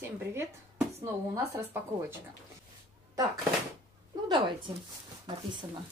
Всем привет! Снова у нас распаковочка. Так, ну давайте. Написано,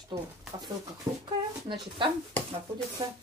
что посылка хрупкая. Значит, там находится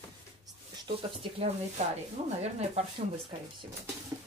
что-то в стеклянной таре. Ну, наверное, парфюмы, скорее всего.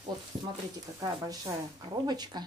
Вот, смотрите, какая большая коробочка.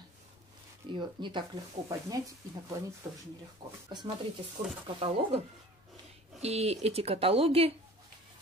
Ее не так легко поднять и наклонить тоже нелегко. Посмотрите, сколько каталогов. И эти каталоги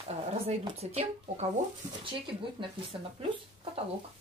э, разойдутся тем, у кого в чеке будет написано плюс каталог.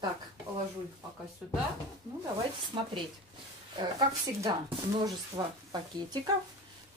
Так, положу их пока сюда. Ну, давайте смотреть. Э, как всегда, множество пакетиков,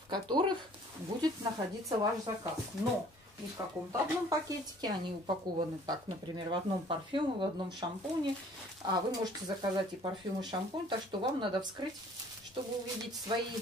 в которых будет находиться ваш заказ. Но не в каком-то одном пакетике, они упакованы так, например, в одном парфюме, в одном шампуне. А вы можете заказать и парфюм, и шампунь, так что вам надо вскрыть, чтобы увидеть свои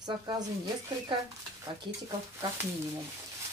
заказы, несколько пакетиков как минимум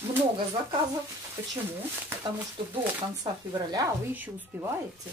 много заказов. Почему? Потому что до конца февраля вы еще успеваете.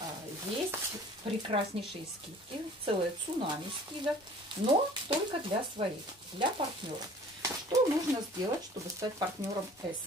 А, есть прекраснейшие скидки, целое цунами скидок, но только для своих, для партнеров. Что нужно сделать, чтобы стать партнером Essence?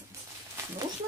Нужно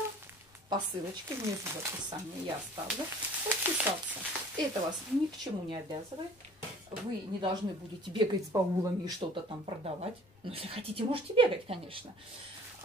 по ссылочке внизу в описании я оставлю подписаться. Это вас ни к чему не обязывает. Вы не должны будете бегать с баулами и что-то там продавать. Но если хотите, можете бегать, конечно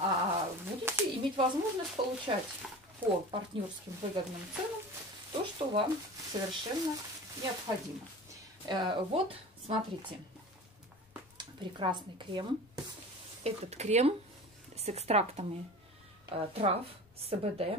а будете иметь возможность получать по партнерским выгодным ценам то, что вам совершенно необходимо. Э, вот, смотрите, прекрасный крем. Этот крем с экстрактами э, трав, СБД,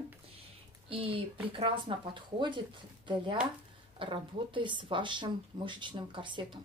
и прекрасно подходит для работы с вашим мышечным корсетом.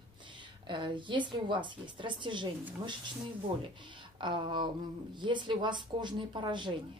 Э, если у вас есть растяжение, мышечные боли, если у вас кожные поражения,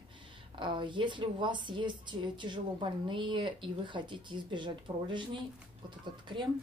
а, если у вас есть э, тяжело больные и вы хотите избежать пролежней, вот этот крем,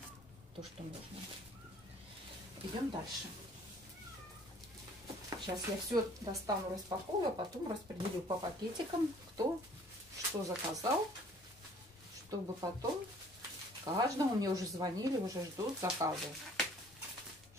то, что нужно. Идем дальше. Сейчас я все достану, распаковываю, а потом распределю по пакетикам, кто что заказал, чтобы потом каждому, мне уже звонили, уже ждут заказы,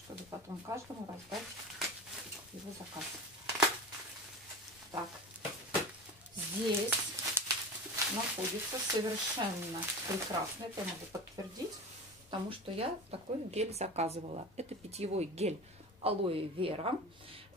чтобы потом каждому раздать его заказ. Так, здесь находится совершенно прекрасно, это могу подтвердить, потому что я такой гель заказывала. Это питьевой гель алоэ вера.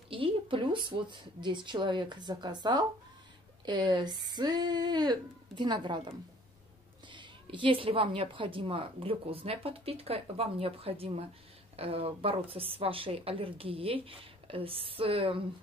И плюс вот здесь человек заказал э, с виноградом. Если вам необходима глюкозная подпитка, вам необходимо э, бороться с вашей аллергией, с эм,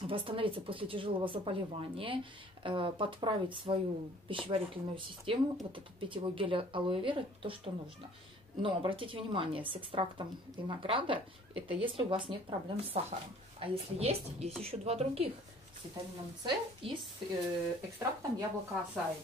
восстановиться после тяжелого заболевания, э, подправить свою пищеварительную систему. Вот этот питьевой гель алоэ вера – то, что нужно. Но обратите внимание, с экстрактом винограда – это если у вас нет проблем с сахаром. А если есть, есть еще два других – с витамином С и с э, экстрактом яблока асаи.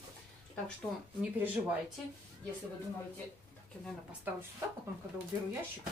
Так что не переживайте, если вы думаете, я, наверное, поставлю сюда, потом, когда уберу ящик,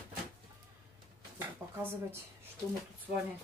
буду показывать, что мы тут с вами,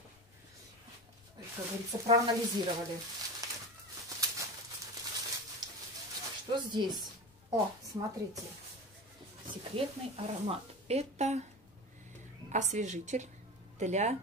как говорится, проанализировали. Что здесь? О, смотрите, секретный аромат. Это освежитель для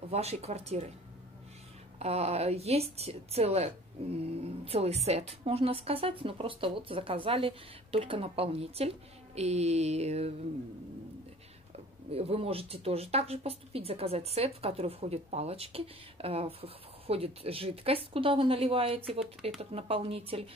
вашей квартиры. А, есть целое, целый сет, можно сказать, но просто вот заказали только наполнитель. И вы можете тоже так же поступить, заказать сет, в который входят палочки, э, входит жидкость, куда вы наливаете вот этот наполнитель.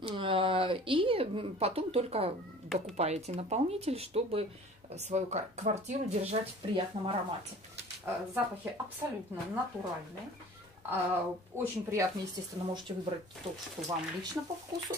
Э, и потом только докупаете наполнитель, чтобы свою квартиру держать в приятном аромате. Э, запахи абсолютно натуральные. Очень приятно, естественно, можете выбрать то, что вам лично по вкусу.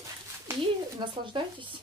И наслаждайтесь,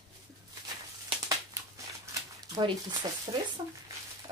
боритесь со стрессом.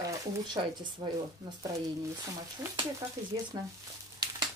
Э, улучшайте свое настроение и самочувствие. Как известно,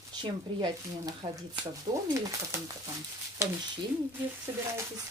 чем приятнее находиться в доме или в каком-то там помещении, где собираетесь,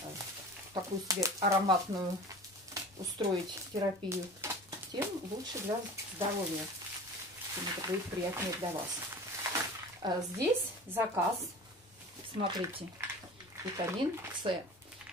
э, такую себе ароматную устроить терапию, тем лучше для здоровья, тем это будет приятнее для вас. Э, здесь заказ, смотрите, витамин С.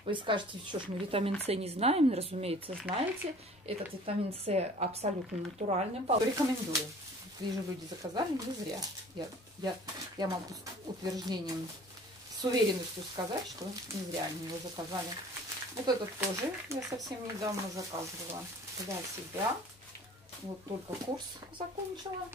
Вы скажете, что ж, мы витамин С не знаем. Разумеется, знаете. Этот витамин С абсолютно натуральный. Рекомендую. Вижу, люди заказали, не зря. Я, я, я могу с утверждением с уверенностью сказать, что не зря они его заказали. Вот этот тоже я совсем недавно заказывала для себя. Вот только курс закончила.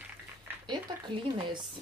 Это Клинес.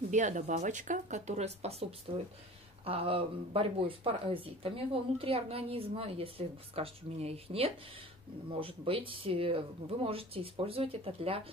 Биодобавочка, которая способствует борьбой с паразитами внутри организма. Если вы скажете, у меня их нет, может быть, э, вы можете использовать это для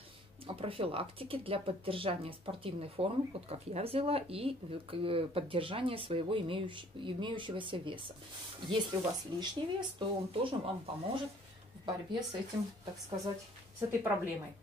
профилактики, для поддержания спортивной формы, вот как я взяла, и э, поддержания своего имеющегося веса. Если у вас лишний вес, то он тоже вам поможет в борьбе с этим, так сказать, с этой проблемой.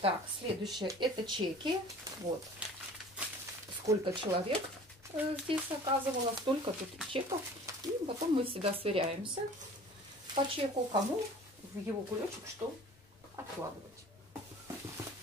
Так, следующее, это чеки. Вот, сколько человек здесь оказывало, столько тут чеков. И потом мы всегда сверяемся по чеку, кому в его кулечек что откладывать.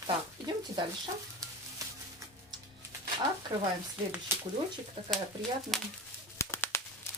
Так, идемте дальше. Открываем следующий кулечек. Такая приятная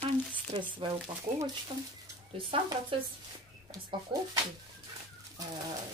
антистрессовая упаковочка. То есть сам процесс распаковки, э,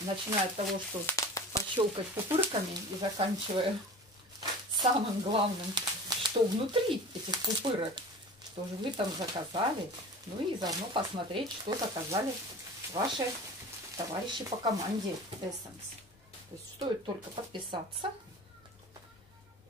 начиная от того, что пощелкать пупырками и заканчивая самым главным, что внутри этих пупырок, что же вы там заказали, ну и заодно посмотреть, что заказали ваши товарищи по команде Essence. То есть стоит только подписаться.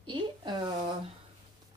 И э,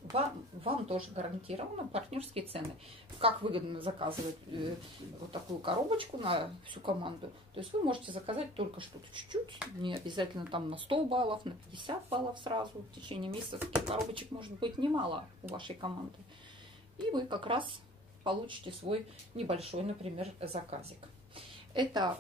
вам, вам тоже гарантированы партнерские цены. Как выгодно заказывать э, вот такую коробочку на всю команду. То есть вы можете заказать только что-то чуть-чуть, не обязательно там на 100 баллов, на 50 баллов сразу. В течение месяца таких коробочек может быть немало у вашей команды. И вы как раз получите свой небольшой, например, заказик. Это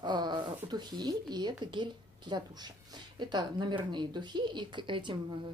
э, духи и это гель для душа. Это номерные духи, и к этим э,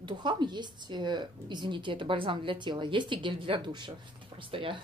духам есть, э, извините, это бальзам для тела, есть и гель для душа. Просто я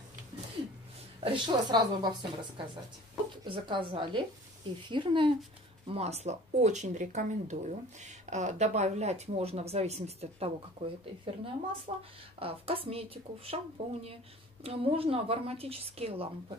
решила сразу обо всем рассказать. Вот заказали эфирное масло. Очень рекомендую. Э, добавлять можно в зависимости от того, какое это эфирное масло, в косметику, в шампуне, можно в ароматические лампы.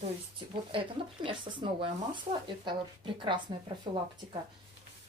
То есть вот это, например, сосновое масло, это прекрасная профилактика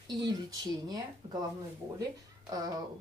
и лечение головной боли, э,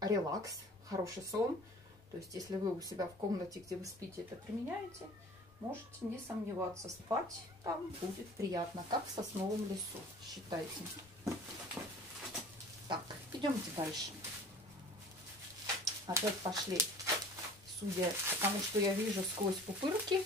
релакс, хороший сон. То есть если вы у себя в комнате, где вы спите, это применяете, можете не сомневаться, спать там будет приятно, как в сосновом лесу, считайте. Так, идемте дальше. Опять пошли, судя по тому, что я вижу сквозь пупырки,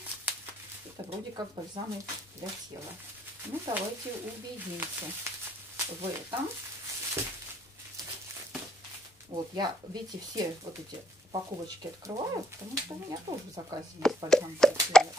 это вроде как бальзамы для тела. Ну, давайте убедимся в этом. Вот, я, видите, все вот эти упаковочки открываю, потому что у меня тоже в заказе есть бальзам для тела.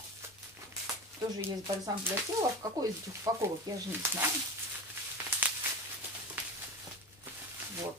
Тоже есть бальзам для тела. В какой из этих упаковок, я же не знаю. Вот.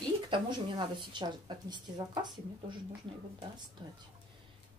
И к тому же мне надо сейчас отнести заказ, и мне тоже нужно его достать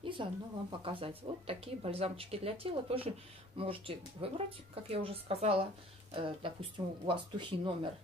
и заодно вам показать. Вот такие бальзамчики для тела тоже можете выбрать, как я уже сказала. Э, допустим, у вас тухи номер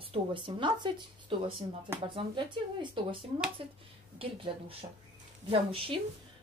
118, э, 118 бальзам для тела и 118 гель для душа. Для мужчин,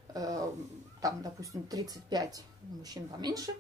э, там, допустим, 35, мужчин поменьше,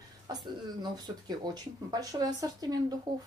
но все-таки очень большой ассортимент духов.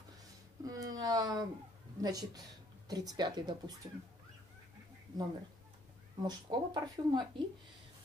Значит, 35, допустим, номер мужского парфюма и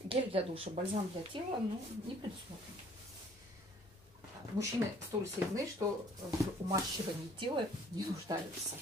Гель для душа, бальзам для тела, ну, не предусмотрен. Мужчины столь сильны, что в умащивании тела не нуждаются.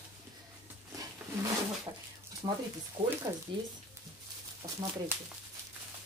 Ну, вот. Посмотрите, сколько здесь, посмотрите.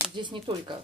Здесь не только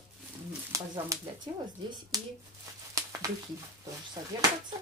бальзамы для тела, здесь и духи тоже содержатся.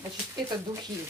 Значит, это духи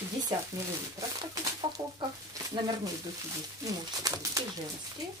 50 миллилитров в таких упаковках. Номерные духи есть и мужские, и женские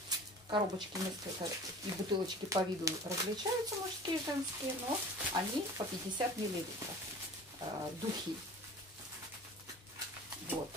коробочки несколько и бутылочки по виду различаются, мужские и женские, но они по 50 миллилитров. Э, духи. Вот.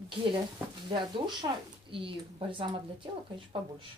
Геля для душа и бальзама для тела, конечно, побольше.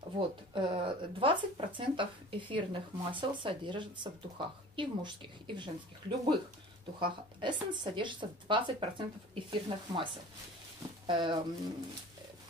Вот, 20% э, эфирных масел содержится в духах. И в мужских, и в женских. Любых духах Essence содержится 20% эфирных масел.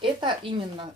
Это именно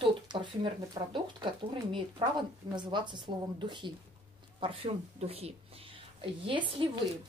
тот парфюмерный продукт, который имеет право называться словом духи. Парфюм духи. Если вы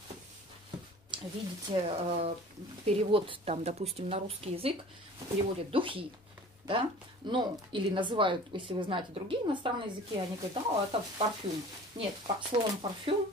видите э, перевод, там, допустим, на русский язык, переводят духи, да, ну, или называют, если вы знаете другие иностранные языки, они говорят, да, это парфюм. Нет, по, словом парфюм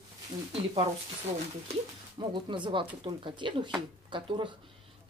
или по-русски словом духи могут называться только те духи, в которых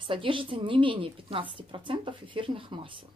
содержится не менее 15% эфирных масел.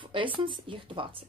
В Essence их 20.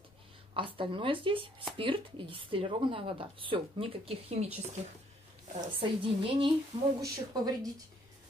А остальное здесь спирт и дистиллированная вода. Все, никаких химических э, соединений, могущих повредить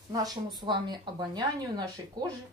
нашему с вами обонянию, нашей коже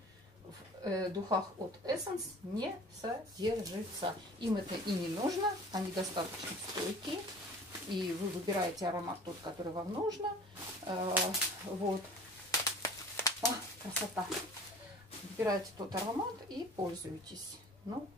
в э, духах от Essence не содержится. Им это и не нужно, они достаточно стойкие. И вы выбираете аромат тот, который вам нужно. Э, вот. А, красота. Выбираете тот аромат и пользуетесь. Ну,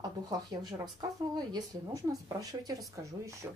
о духах я уже рассказывала. Если нужно, спрашивайте, расскажу еще.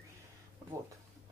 Вот.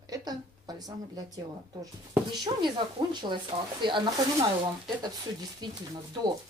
Это бальзамы для тела тоже. Еще не закончилась акция. А напоминаю вам, это все действительно до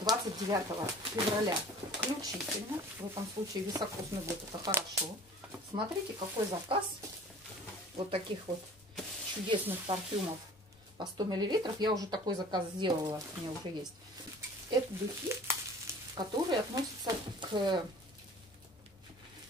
29 февраля включительно. В этом случае високосный год это хорошо. Смотрите, какой заказ вот таких вот чудесных парфюмов по 100 миллилитров. Я уже такой заказ сделала, у меня уже есть. Это духи которые относятся к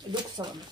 люксовым.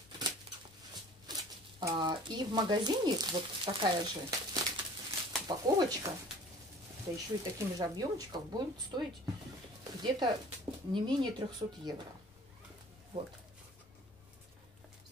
А, и в магазине вот такая же упаковочка, да еще и такими же объемчиков, будет стоить где-то не менее 300 евро. Вот.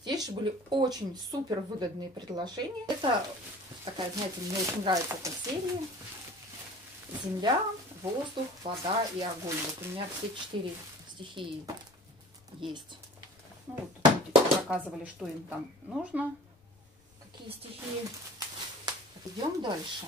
Здесь же были очень супер выгодные предложения. Это такая, знаете, мне очень нравится эта серия. Земля, воздух, вода и огонь. Вот у меня все четыре стихии есть. Ну, вот тут заказывали, что им там нужно, какие стихии. Идем дальше.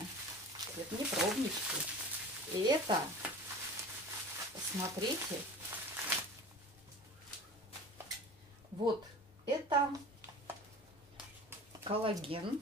Это не пробнички. И это, смотрите, вот это коллаген.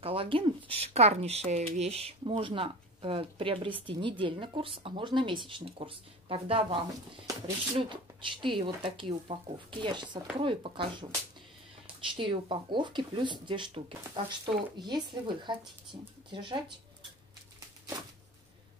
Коллаген шикарнейшая вещь. Можно Э, приобрести недельный курс, а можно месячный курс. Тогда вам пришлют 4 вот такие упаковки. Я сейчас открою и покажу. 4 упаковки плюс 2 штуки. Так что, если вы хотите держать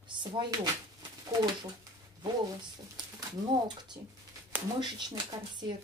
свою кожу, волосы, ногти, мышечный корсет,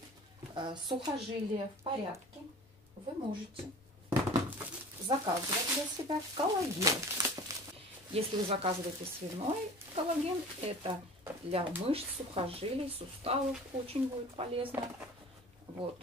э, сухожилия в порядке, вы можете заказывать для себя коллаген. Если вы заказываете свиной коллаген, это для мышц, сухожилий, суставов очень будет полезно. Вот.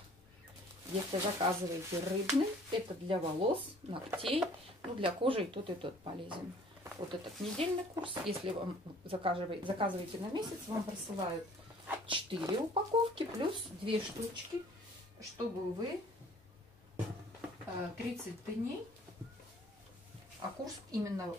Если заказываете рыбный, это для волос, ногтей, ну для кожи и тот, и тот полезен. Вот этот недельный курс, если вам заказываете, заказываете на месяц, вам присылают 4 упаковки плюс 2 штучки, чтобы вы 30 э, дней, а курс именно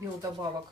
биодобавок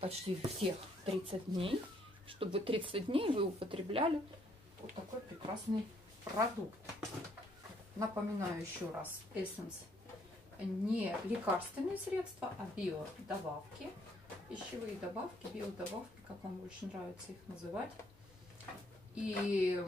почти всех 30 дней, чтобы 30 дней вы употребляли вот такой прекрасный продукт. Напоминаю еще раз, Essence не лекарственные средства, а биодобавки, пищевые добавки, биодобавки, как вам больше нравится их называть. И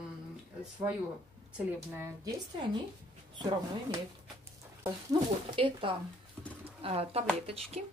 свое целебное действие они все равно имеют. Ну вот, это а, таблеточки.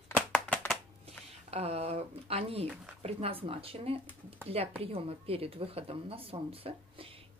А, они предназначены для приема перед выходом на солнце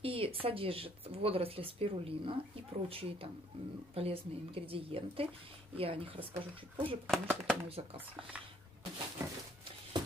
и содержат водоросли спирулина и прочие там полезные ингредиенты. Я о них расскажу чуть позже, потому что это мой заказ.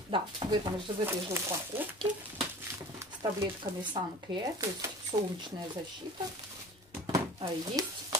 Да, в, этом же, в этой же упаковке таблетками Care, то есть солнечная защита, а, есть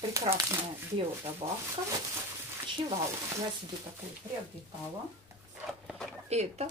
прекрасная биодобавка Чилаут. Я себе такую приобретала. Это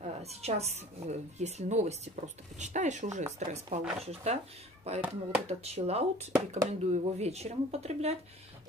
э, сейчас, э, если новости просто почитаешь, уже стресс получишь, да? Поэтому вот этот чиллаут, рекомендую его вечером употреблять,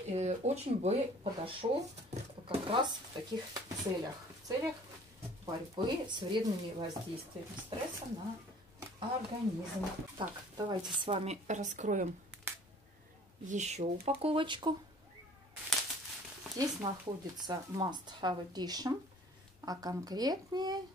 э, очень бы подошел как раз в таких целях. В целях борьбы с вредными воздействиями стресса на организм. Так, давайте с вами раскроем еще упаковочку. Здесь находится Must Have Edition, а конкретнее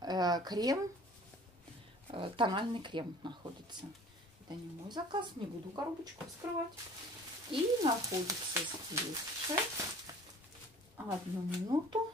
э, крем, э, тональный крем находится. Это не мой заказ, не буду коробочку вскрывать. И находится здесь одну минуту,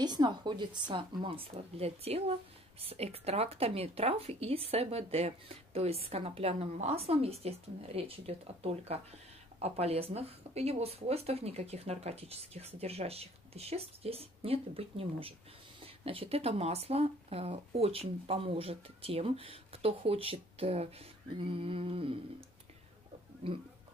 здесь находится масло для тела с экстрактами трав и СБД, то есть с конопляным маслом, естественно, речь идет о только о полезных его свойствах, никаких наркотических содержащих веществ здесь нет и быть не может. Значит, это масло э, очень поможет тем, кто хочет э,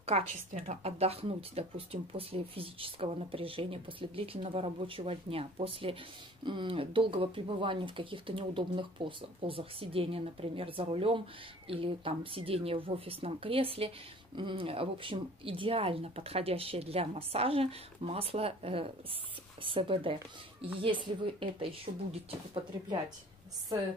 качественно отдохнуть, допустим, после физического напряжения, после длительного рабочего дня, после долгого пребывания в каких-то неудобных позах, позах сидения, например, за рулем или там сидения в офисном кресле. В общем, идеально подходящее для массажа масло э, с СБД. Если вы это еще будете употреблять с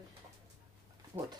вот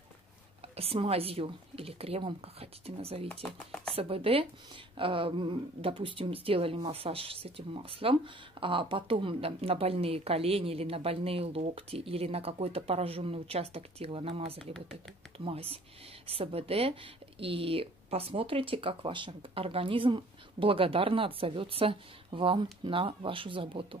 смазью или кремом, как хотите назовите, СБД. Эм, допустим, сделали массаж с этим маслом, а потом на больные колени или на больные локти или на какой-то пораженный участок тела намазали вот эту вот мазь СБД и посмотрите, как ваш организм благодарно отзовется вам на вашу заботу.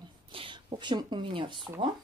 В общем, у меня все.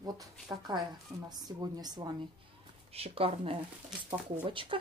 Вот такая у нас сегодня с вами шикарная распаковочка.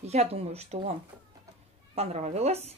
Я думаю, что вам понравилось.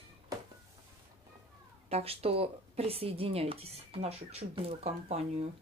Так что присоединяйтесь в нашу чудную компанию,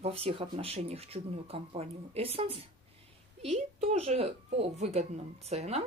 во всех отношениях чудную компанию Essence. И тоже по выгодным ценам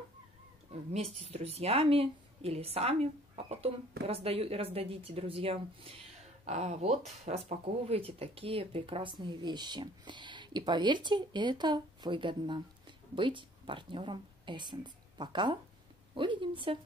вместе с друзьями или сами, а потом раздаю, раздадите друзьям. А вот распаковывайте такие прекрасные вещи. И поверьте, это выгодно быть партнером Essence. Пока, увидимся!